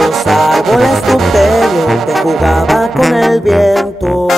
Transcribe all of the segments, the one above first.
Los árboles tu pelo que jugaba con el viento.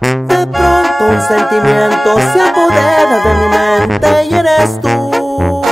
De pronto un sentimiento se apodera de mi mente y eres tú.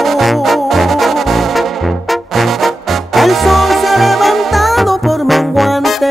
El sol se ha levantado por menguante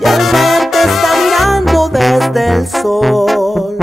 y al verte está mirando desde el sol.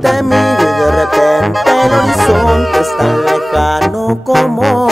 Te miro y de repente el horizonte es tan lejano como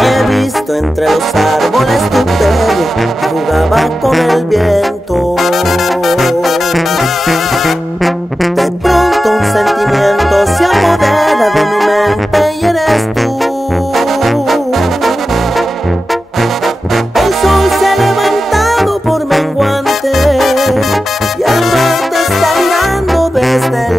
He visto entre los árboles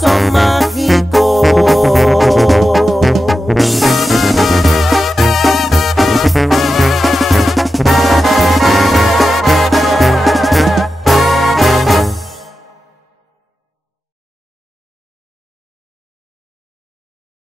corazón.